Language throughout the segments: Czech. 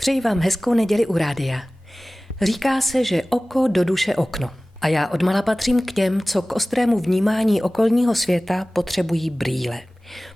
Přeji vám hezkou neděli u rádia. Říká se, že oko do duše okno. A já odmala patřím k těm, co k ostrému vnímání okolního světa potřebují brýle.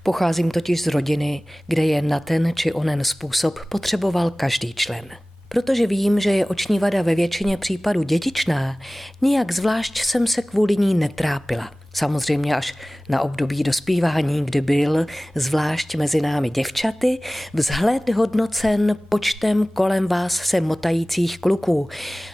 Pocházím totiž z rodiny, kde je na ten či onen způsob potřeboval každý člen. Protože vím, že je oční vada ve většině případů dědičná, nijak zvlášť jsem se kvůli ní netrápila – Samozřejmě až na období dospívání, kdy byl, zvlášť mezi námi děvčaty, vzhled hodnocen počtem kolem vás se motajících kluků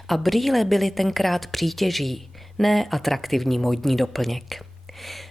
a brýle byly tenkrát přítěží, ne atraktivní módní doplněk.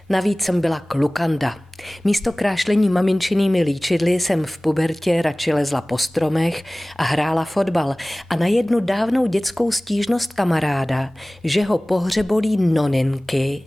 Navíc jsem byla klukanda. Místo krášlení maminčinými líčidly jsem v pubertě radši lezla po stromech a hrála fotbal a na jednu dávnou dětskou stížnost kamaráda, že ho pohřebolí noninky,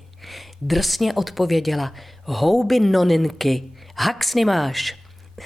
drsně odpověděla, houby noninky, hax nemáš.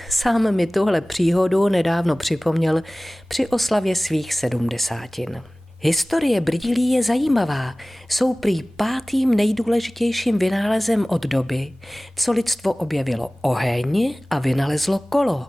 Sám mi tuhle příhodu nedávno připomněl při oslavě svých sedmdesátin. Historie brýlí je zajímavá. Jsou prý pátým nejdůležitějším vynálezem od doby, co lidstvo objevilo oheň a vynalezlo kolo.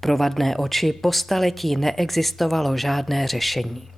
Pro vadné oči po staletí neexistovalo žádné řešení.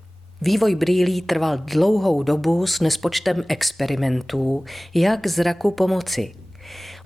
Vývoj brýlí trval dlouhou dobu s nespočtem experimentů, jak zraku pomoci.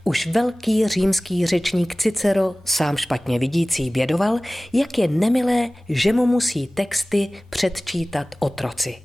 Už velký římský řečník Cicero, sám špatně vidící, bědoval, jak je nemilé, že mu musí texty předčítat otroci.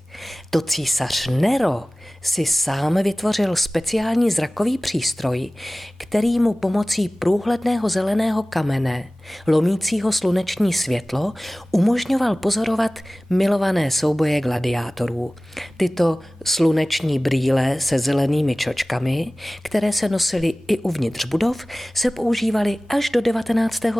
To císař Nero si sám vytvořil speciální zrakový přístroj, který mu pomocí průhledného zeleného kamene lomícího sluneční světlo umožňoval pozorovat milované souboje gladiátorů. Tyto sluneční brýle se zelenými čočkami, které se nosily i uvnitř budov, se používaly až do 19.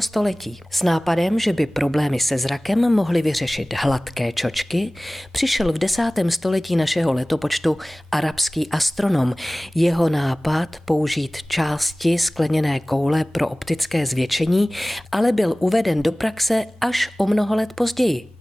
století. S nápadem, že by problémy se zrakem mohly vyřešit hladké čočky, přišel v 10. století našeho letopočtu arabský astronom. Jeho nápad použít části skleněné koule pro optické zvětšení ale byl uveden do praxe až o mnoho let později.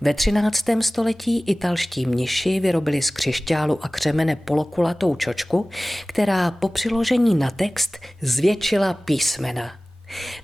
Ve 13. století italští mniši vyrobili z křišťálu a křemene polokulatou čočku, která po přiložení na text zvětšila písmena.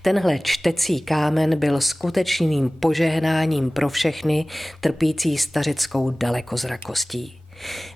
Tenhle čtecí kámen byl skutečným požehnáním pro všechny trpící stařeckou dalekozrakostí.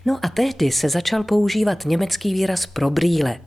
No a tehdy se začal používat německý výraz pro brýle.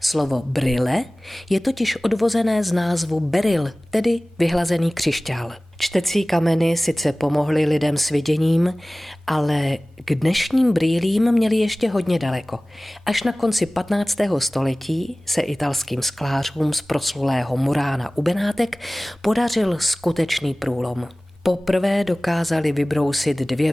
Slovo brille je totiž odvozené z názvu beril, tedy vyhlazený křišťál. Čtecí kameny sice pomohly lidem s viděním, ale k dnešním brýlím měli ještě hodně daleko. Až na konci 15. století se italským sklářům z proslulého Murána u Benátek podařil skutečný průlom. Poprvé dokázali vybrousit dvě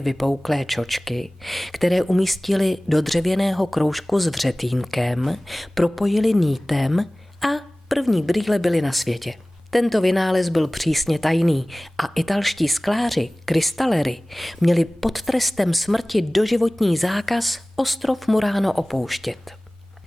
vypouklé čočky, které umístili do dřevěného kroužku s vřetínkem, propojili nítem a první brýle byly na světě. Tento vynález byl přísně tajný a italští skláři, krystalery, měli pod trestem smrti doživotní zákaz ostrov Muráno opouštět.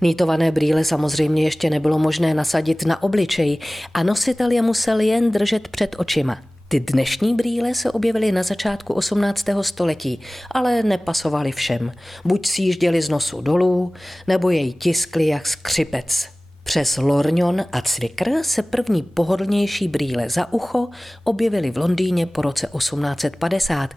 Nýtované brýle samozřejmě ještě nebylo možné nasadit na obličej a nositel je musel jen držet před očima – ty dnešní brýle se objevily na začátku 18. století, ale nepasovaly všem. Buď jížděli z nosu dolů, nebo jej tiskli jak skřipec. Přes lorňon a cvikr se první pohodlnější brýle za ucho objevily v Londýně po roce 1850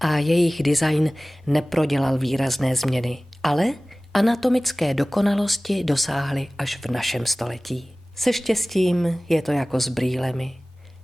a jejich design neprodělal výrazné změny. Ale anatomické dokonalosti dosáhly až v našem století. Se štěstím je to jako s brýlemi.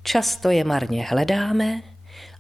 Často je marně hledáme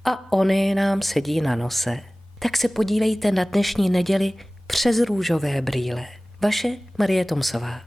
a oni nám sedí na nose. Tak se podívejte na dnešní neděli přes růžové brýle. Vaše Marie Tomsová.